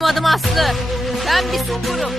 Adım Aslı. Ben bir sungurum.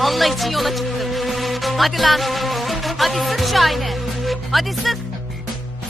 Allah için yola çıktım. Hadi lan. Hadi sık Şahin'e. Hadi sık.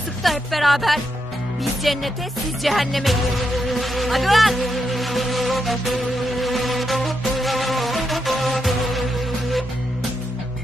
Sık da hep beraber. Biz cennete siz cehenneme gidin. Hadi lan.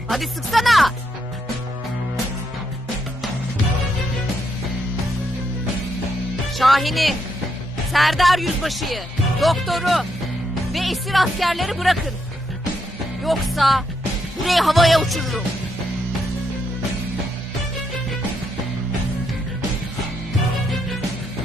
Hadi sıksana. Şahin'i, Serdar Yüzbaşı'yı, doktoru ve esir askerleri bırakın. Yoksa burayı havaya uçururum.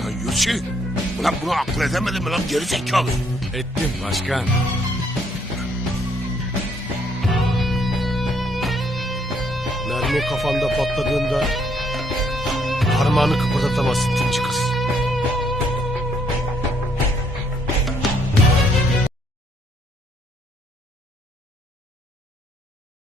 Lan Yurşi. Ulan bunu akıl edemedim mi lan geri zekalı? Ettim başkan. Mermi kafanda patladığında parmağını kıpırdatamazsın tinci kız.